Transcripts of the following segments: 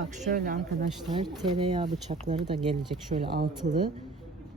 Bak şöyle arkadaşlar tereyağı bıçakları da gelecek şöyle altılı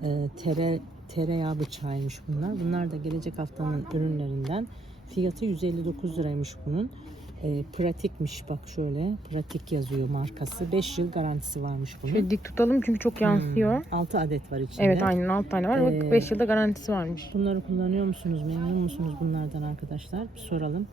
e, tere tereyağı bıçağıymış bunlar. Bunlar da gelecek haftanın ürünlerinden. Fiyatı 159 liraymış bunun. E, pratikmiş bak şöyle pratik yazıyor markası. 5 yıl garantisi varmış bunun. Şöyle dik tutalım çünkü çok yansıyor. 6 adet var içinde. Evet aynen 6 tane var. Ee, Bak 5 yılda garantisi varmış. Bunları kullanıyor musunuz? Memnun musunuz bunlardan arkadaşlar? Bir soralım.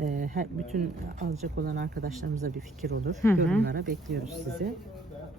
Ee, her, bütün alacak olan arkadaşlarımıza bir fikir olur. Hı hı. Yorumlara bekliyoruz sizi.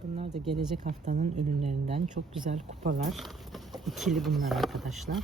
Bunlar da gelecek haftanın ürünlerinden. Çok güzel kupalar. İkili bunlar arkadaşlar.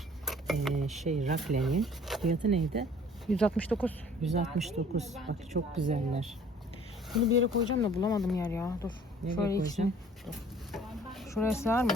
Ee, şey Rakle'nin. Fiyatı neydi? 169. 169. Bak çok güzeller. Bunu bir yere koyacağım da bulamadım yer ya. Dur. Nereye Şöyle ikisini. koyacağım? Şuraya sığar mı?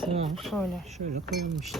Sığar. Şöyle. Şöyle koyalım işte.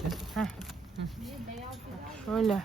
Şöyle.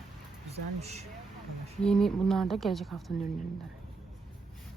Güzelmiş. Yeni bunlar da gelecek haftanın ürünlerinden.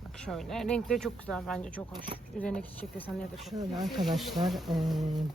Bak şöyle. Renkleri çok güzel bence çok hoş. Üzerindeki çiçek desenleri de çok. Şöyle arkadaşlar eee,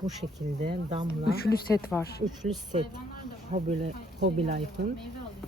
bu şekilde damla. Üçlü set var. Üçlü set Hobby, Hobby Life'ın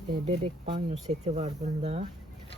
e, bebek banyo seti var bunda.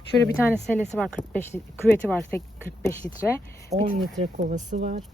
Şöyle bir tane selesi var 45 lit- küveti var sek- 45 litre. 10 litre kovası var.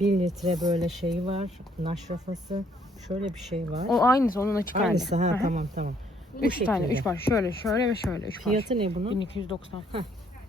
1 litre böyle şeyi var. Naşrafası. Şöyle bir şey var. O aynısı onun açık hali. Aynısı ha tamam tamam. Üç tane, üç var. Şöyle, şöyle ve şöyle. Üç. Fiyatı ne bunun? 1290.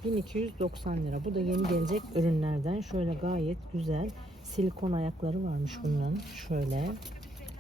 1290 lira. Bu da yeni gelecek ürünlerden. Şöyle gayet güzel silikon ayakları varmış bunların. Şöyle.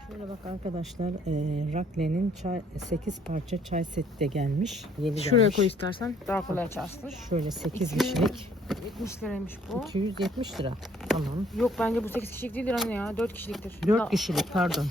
Şöyle bak arkadaşlar e, Rakle'nin çay, 8 parça çay seti de gelmiş. Yeni Şuraya gelmiş. koy istersen. Daha kolay açarsın. Şöyle 8 İki- kişilik. 70 liraymış bu. 270 lira. Tamam. Yok bence bu 8 kişilik değildir anne ya. 4 kişiliktir. 4 Da- kişilik pardon.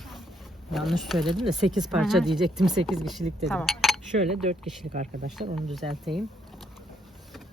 Yanlış söyledim de 8 parça Hı hı. diyecektim 8 kişilik dedim. Tamam. Şöyle 4 kişilik arkadaşlar onu düzelteyim.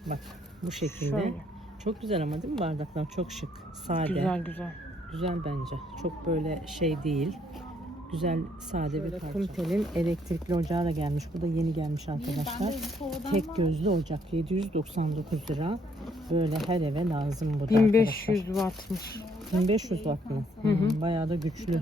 Bak bu şekilde. Şöyle. Çok güzel ama değil mi bardaklar? Çok şık. Sade. Güzel, Güzel güzel. bence. Çok böyle şey değil. Güzel sade bir parça. Kumtel'in elektrikli ocağı da gelmiş. Bu da yeni gelmiş arkadaşlar. Tek gözlü ocak 799 lira. Böyle her eve lazım bu da 1500 wattmış. arkadaşlar. 1500 watt mı? Hı hı. Bayağı da güçlü.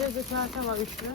Lezzet harika var üçlü.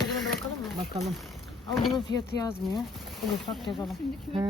Buna da bakalım mı? Bakalım. Ama bunun fiyatı yazmıyor. Bulursak yazalım. Ha,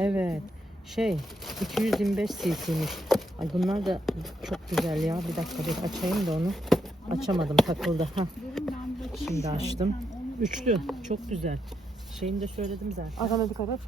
evet. Şey 225 cc'miş. Ay bunlar da çok güzel ya. Bir dakika bir açayım da onu. Açamadım takıldı. Ha. Şimdi açtım. Üçlü. Çok güzel. Şeyini de söyledim zaten. Arkana dikkat et.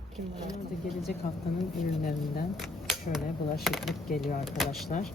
Da gelecek haftanın ürünlerinden. Şöyle bulaşıklık geliyor arkadaşlar.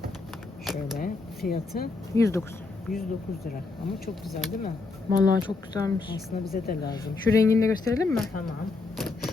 Şöyle fiyatı 109. 109 lira. Ama çok güzel değil mi? Vallahi çok güzelmiş. Aslında bize de lazım. Şu rengini de gösterelim mi? Tamam.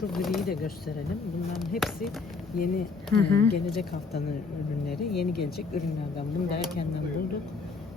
Şu griyi de gösterelim. Bunların hepsi yeni Hı hı. e, gelecek haftanın ürünleri. Yeni gelecek ürünlerden. Bunu da erkenden bulduk.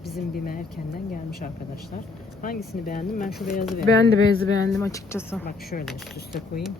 Bizim BİM'e erkenden gelmiş arkadaşlar. Hangisini beğendim? Ben şu beyazı beğendim. Ben de beyazı beğendim açıkçası. Bak şöyle üst üste koyayım.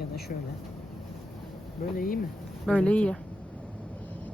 Ya da şöyle. Böyle iyi mi? Böyle iyi.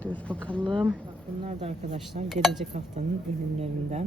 Dur bakalım. Bunlar da arkadaşlar gelecek haftanın ürünlerinden.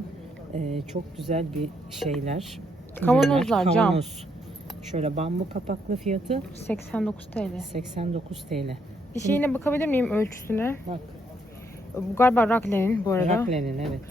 E, çok güzel bir şeyler. Kavanozlar, cam. Kavanoz. Şöyle bambu kapaklı fiyatı 89 TL. 89 TL. Bir şeyine bakabilir miyim ölçüsüne? Bak Bu galiba Rakle'nin bu arada. Rakle'nin evet.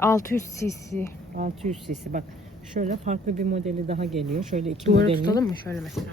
600 cc. 600 cc bak. Şöyle farklı bir modeli daha geliyor. Şöyle iki Duvara modelini. tutalım mı şöyle mesela?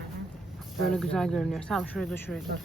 Böyle güzel görünüyor. Tamam şuraya da şuraya da.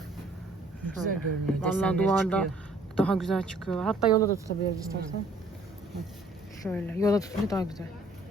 Güzel görünüyor. Vallahi desenleri duvarda çıkıyor. Daha güzel çıkıyorlar. Hatta yola da tutabiliriz istersen. Şöyle. Yola tutunca daha güzel.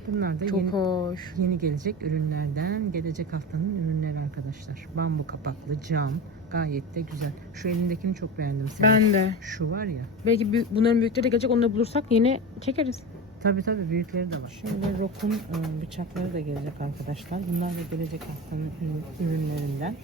Bunlar da Çok yeni, hoş. yeni gelecek ürünlerden. Gelecek haftanın ürünleri arkadaşlar. Bambu kapaklı cam. Gayet de güzel. Şu elindekini çok beğendim senin. Ben de. Şu var ya. Belki büyük, bunların büyükleri de gelecek. Onu da bulursak yine çekeriz. Tabi tabi büyükleri de var. Şöyle Rok'un e, bıçakları da gelecek arkadaşlar. Bunlar da gelecek haftanın ürün- ürünlerinden.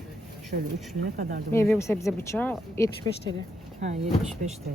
Şöyle üçlü ne kadardı? Meyve ve sebze bıçağı 75 TL. Ha 75 TL.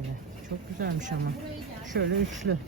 Çok güzelmiş ama. Şöyle üçlü.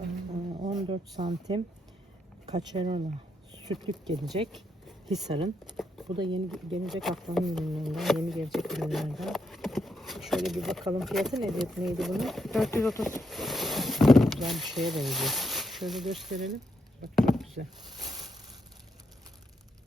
Ee, 14 santim kaçerola sütlük gelecek. Hisar'ın. Bu da yeni gelecek haftanın ürünlerinden. Yeni gelecek ürünlerden. Şöyle bir bakalım fiyatı neydi, neydi bunun? 430. Güzel bir şeye benziyor. Şöyle gösterelim. Bak çok güzel.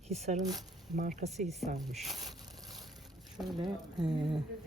Hisar'ın markası Hisar'mış. Şöyle e,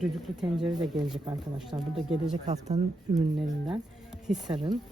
düdüklü tencere de gelecek arkadaşlar. Bu da gelecek haftanın ürünlerinden. Hisar'ın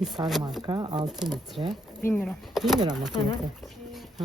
Hisar marka 6 litre. 1000 lira. 1000 lira mı fiyatı? Hı.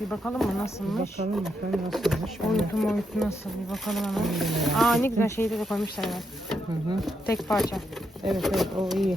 Bir bakalım mı Bir nasılmış? Bakalım bakalım nasılmış. Boyutu boyutu nasıl? Bir bakalım hemen. Aa ne güzel şeyi de koymuşlar hemen. Hı hı. Tek parça. Evet evet o iyi.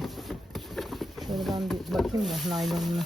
Şöyle ben bir bakayım da naylonunu.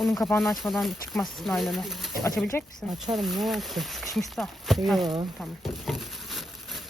Onun kapağını açmadan çıkmaz naylonu. Açabilecek misin? Açarım ne var ki? Sıkışmışsa. Yok. Tamam.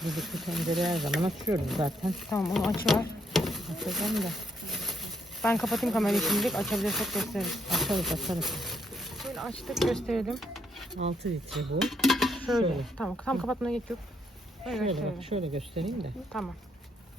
Düdüklü tencere her zaman açıyoruz zaten. Tamam onu açıver. Açacağım da. Ben kapatayım kamerayı şimdilik. Açabilirsek gösteririz. Açarız açarız. Şöyle açtık gösterelim. 6 litre bu. Şöyle. Şöyle. Tamam tam kapatmana gerek yok. Böyle Şöyle gösterelim. bak şöyle göstereyim de. Tamam.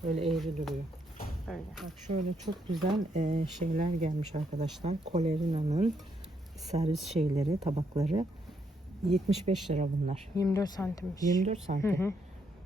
Böyle eğri duruyor. Böyle. Bak şöyle çok güzel e, şeyler gelmiş arkadaşlar. Kolerina'nın servis şeyleri, tabakları. 75 lira bunlar. 24 santimmiş. 24 Hı santim. hı.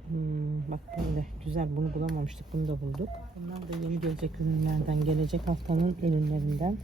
Hmm, bak böyle güzel bunu bulamamıştık bunu da bulduk. Bunlar da yeni gelecek ürünlerden gelecek haftanın ürünlerinden.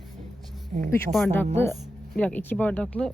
E, Üç bardaklı. Bir dakika iki bardaklı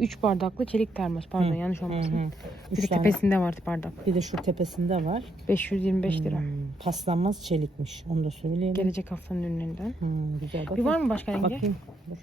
3 bardaklı çelik termos. Pardon Hı, yanlış Hı olmasın. hı. Bir Üç de tane- tepesinde var bardak. Bir de şu tepesinde var. 525 lira. Hmm, paslanmaz çelikmiş. Onu da söyleyelim. Gelecek haftanın ürünlerinden. Hmm, güzel. Bir var mı başka rengi? Bakayım. Dur.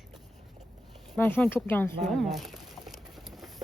Ben şu an çok yansıyor Var, ama. var.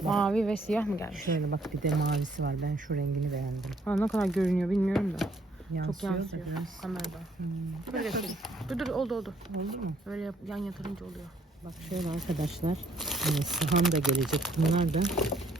Mavi ve siyah mı gelmiş? Şöyle bak bir de mavisi var. Ben şu rengini beğendim. Ha, ne kadar görünüyor bilmiyorum da. Yansıyor çok da yansıyor biraz. kamerada. Hmm, Böyle göstereyim. Dur dur oldu oldu. Oldu mu? Böyle yap- yan yatırınca oluyor. Bak şöyle arkadaşlar. e, sahan da gelecek. Bunlar da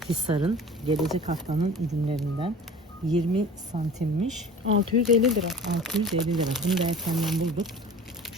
Hisar'ın gelecek haftanın ürünlerinden. 20 santimmiş. 650 lira. 650 lira. Bunu da erkenden bulduk.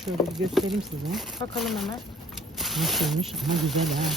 Şöyle bir göstereyim size. Bakalım hemen. Nasılmış ama güzel ha.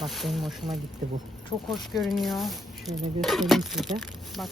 Bak benim hoşuma gitti bu. Çok hoş görünüyor. Şöyle göstereyim size. Bak.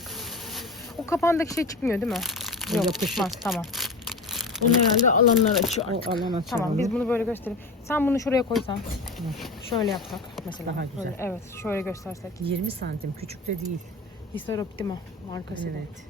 O kapağındaki şey çıkmıyor değil mi? Yok yapışık. çıkmaz. Tamam. Bunu herhalde alanlar açıyor. O alan açalım. Tamam biz bunu böyle gösterelim. Sen bunu şuraya koysan. Şöyle yapsak mesela. Daha güzel. Böyle, evet şöyle göstersek. 20 santim. Küçük de değil. Hisar Optima markası. Evet.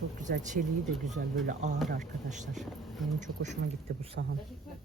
Çok güzel. Çeliği de güzel. Böyle ağır arkadaşlar. Benim çok hoşuma gitti bu sahan.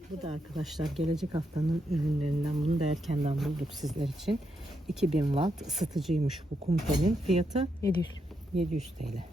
Bu da arkadaşlar gelecek haftanın ürünlerinden. Bunu da erkenden bulduk sizler için. 2000 watt ısıtıcıymış bu kumtelin. Fiyatı 700. 700 TL.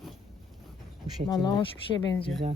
Bu şekilde. Vallahi hoş bir şeye benziyor. Güzel.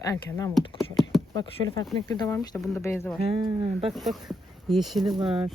Erkenden bulduk şöyle. Bak şöyle farklı renkleri de varmış da bunda beyazı var. Ha, bak bak. Yeşili var.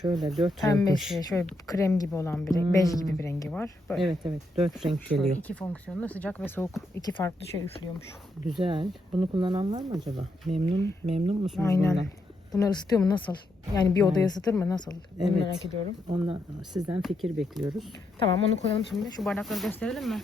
Şöyle dört renkmiş. Pembesi, şöyle krem gibi olan bir renk, Hmm. bej gibi bir rengi var. Böyle Evet evet. Dört renk şöyle geliyor. iki fonksiyonlu sıcak ve soğuk iki farklı şey üflüyormuş. Güzel. Bunu kullanan var mı acaba? Memnun memnun musunuz Aynen. bundan? Bunlar ısıtıyor mu nasıl? Yani bir odayı Evet. ısıtır mı nasıl? Onu Evet. merak ediyorum. Ondan sizden fikir bekliyoruz. Tamam onu koyalım şimdi. Şu bardakları gösterelim mi?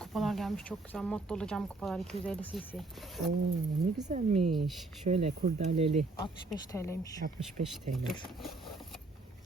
Kupalar gelmiş çok güzel. Motto'lu cam kupalar 250 cc. Oo ne güzelmiş. Şöyle kurdaleli 65 TL'ymiş. 65 TL. Dur.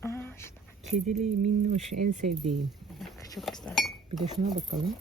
Aa işte Kedili minnoş en sevdiğim. bak çok güzel. Bir de şuna bakalım.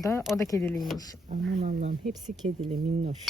O da o da kediliymiş. Aman Allah'ım hepsi kedili minnoş.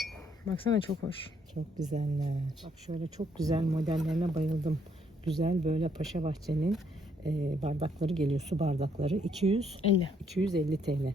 Baksana çok hoş. Çok güzeller. Bak şöyle çok güzel modellerine bayıldım. Güzel böyle Paşa Bahçe'nin e, bardakları geliyor. Su bardakları. 200 50. 250 TL.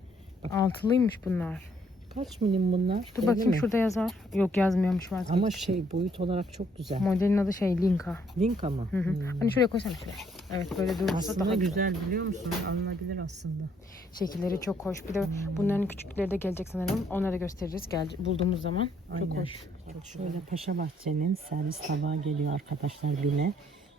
Altılıymış bunlar. Kaç milim bunlar? Dur Belli bakayım mi? şurada yazar. Yok yazmıyormuş vazgeç. Ama şey boyut olarak çok güzel. Modelin adı şey Linka. Link ama. Hı hı. Hmm. Hani şuraya koysana şuraya. Evet böyle durursa Aslında daha güzel. güzel biliyor musun? Alınabilir aslında. Şekilleri çok hoş. Bir de Hmm. bunların küçükleri de gelecek sanırım. Onları gösteririz gel bulduğumuz zaman. Aynen. Çok hoş. Çok şöyle Paşa Bahçe'nin servis tabağı geliyor arkadaşlar bile.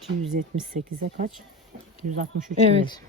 278'e kaç? 163 mi? Evet.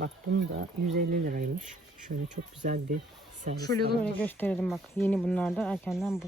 Bak bunu da 150 liraymış. Şöyle çok güzel bir servis Şöyle böyle gösterelim bak. Yeni bunlar da erkenden bu.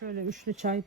Şöyle üçlü çay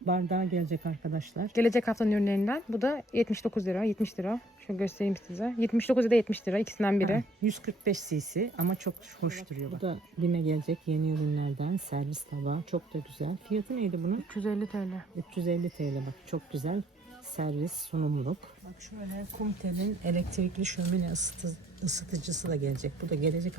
bardağı gelecek arkadaşlar. Gelecek haftanın ürünlerinden. Bu da 79 lira, 70 lira. Şöyle göstereyim size. 79 ya da 70 lira ikisinden biri. Ha, 145 cc ama çok hoş duruyor. Bu da Bime gelecek yeni ürünlerden servis tabağı. Çok da güzel. Fiyatı neydi bunun? 350 TL. 350 TL bak çok güzel servis sunumluk. Bak şöyle Kumtel'in elektrikli şömine ısıtı, ısıtıcısı da gelecek. Bu da gelecek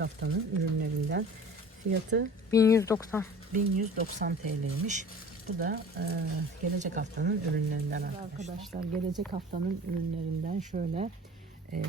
haftanın ürünlerinden. Fiyatı 1190. 1190 TL'ymiş. Bu da e, gelecek haftanın ürünlerinden arkadaşlar. Arkadaşlar gelecek haftanın ürünlerinden şöyle e,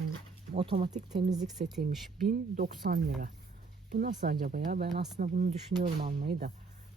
otomatik temizlik setiymiş. 1090 lira. Bu nasıl acaba ya? Ben aslında bunu düşünüyorum almayı da.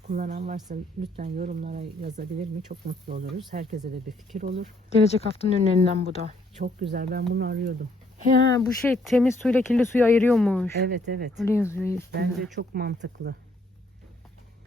Kullanan varsa lütfen yorumlara yazabilir mi? Çok mutlu oluruz. Herkese de bir fikir olur. Gelecek haftanın ürünlerinden bu da. Çok güzel. Ben bunu arıyordum. He bu şey temiz suyla kirli suyu ayırıyormuş. Evet evet. Öyle yazıyor üstünde. Bence çok mantıklı.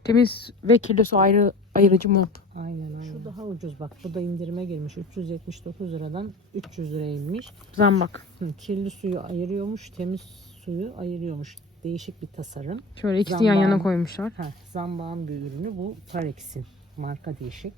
Temiz ve kirli su ayrı ayırıcı mop. Aynen aynen. Şu daha ucuz bak. Bu da indirime girmiş. 379 liradan 300 liraya inmiş. Zambak. Hı, kirli suyu ayırıyormuş, temiz suyu ayırıyormuş. Değişik bir tasarım. Şöyle ikisini yan yana Zambağın. koymuşlar. Ha, zambağın bir ürünü bu Parex'in. Marka değişik.